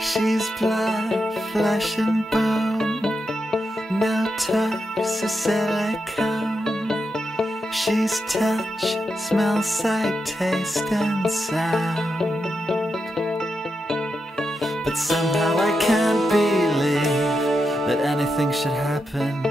She's blood, flesh and bone. No tucks or silicone. She's touch, smell, sight, taste, and sound. But somehow I can't believe that anything should happen.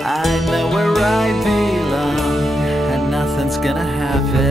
I know where I belong, and nothing's gonna happen.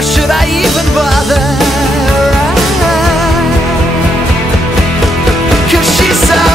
Why should I even bother? Cause she's so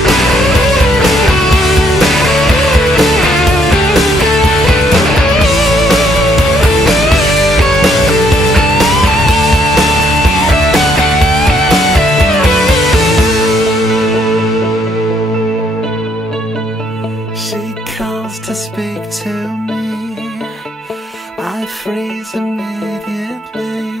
Freeze immediately.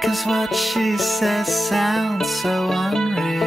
Cause what she says sounds so unreal.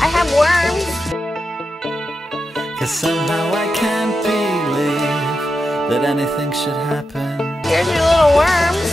I have worms. Cause somehow I can't believe that anything should happen. Here's your little worms.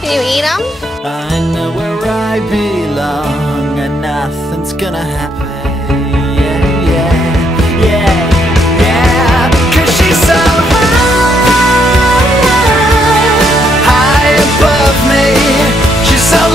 Can you eat them? I know where I belong, and nothing's gonna happen.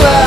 love.